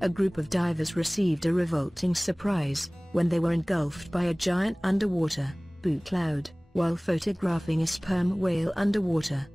a group of divers received a revolting surprise when they were engulfed by a giant underwater boot cloud while photographing a sperm whale underwater.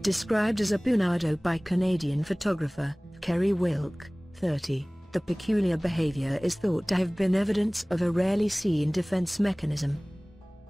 Described as a poonado by Canadian photographer Keri Wilk, 30, the peculiar behavior is thought to have been evidence of a rarely seen defense mechanism.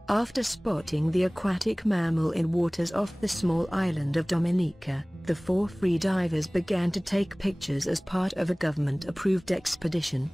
After spotting the aquatic mammal in waters off the small island of Dominica, the four free divers began to take pictures as part of a government-approved expedition.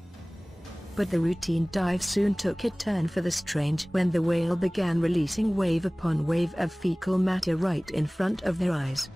But the routine dive soon took a turn for the strange when the whale began releasing wave upon wave of fecal matter right in front of their eyes.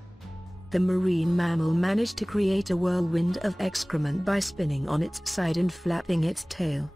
The marine mammal managed to create a whirlwind of excrement by spinning on its side and flapping its tail.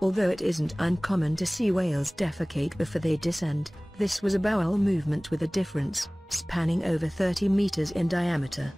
Although it isn't uncommon to see whales defecate before they descend, this was a bowel movement with a difference, spanning over 30 meters in diameter.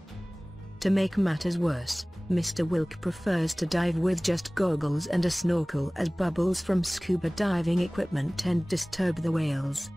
To make matters worse, Mr. Wilk prefers to dive with just goggles and a snorkel as bubbles from scuba diving equipment tend to disturb the whales.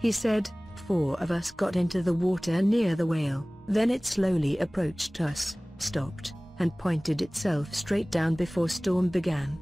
He said, four of us got into the water near the whale, then it slowly approached us, stopped, and pointed itself straight down before storm began.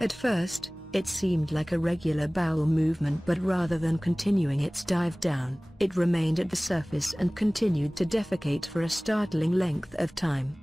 At first, it seemed like a regular bowel movement but rather than continuing its dive down, it remained at the surface and continued to defecate for a startling length of time.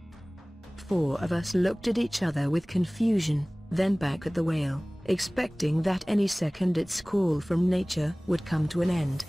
Four of us looked at each other with confusion, then back at the whale, expecting that any second its call from nature would come to an end.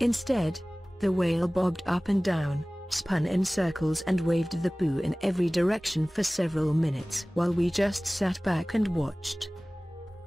Instead, the whale bobbed up and down, spun in circles and waved the poo in every direction for several minutes while we just sat back and watched.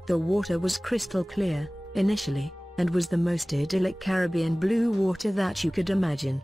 The water was crystal clear, initially, and was the most idyllic Caribbean blue water that you could imagine.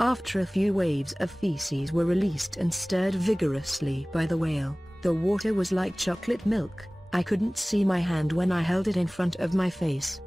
After a few waves of feces were released and stirred vigorously by the whale, the water was like chocolate milk, I couldn't see my hand when I held it in front of my face.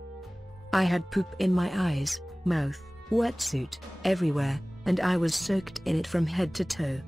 I had poop in my eyes, mouth, wetsuit, everywhere, and I was soaked in it from head to toe.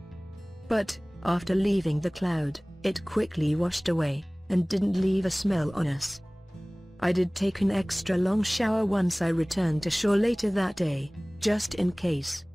But, after leaving the cloud, it quickly washed away, and didn't leave a smell on us. I did take an extra long shower once I returned to shore later that day, just in case.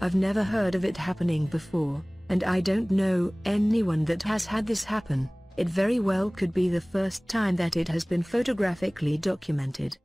I've never heard of it happening before, and I don't know anyone that has had this happen. It very well could be the first time that it has been photographically documented.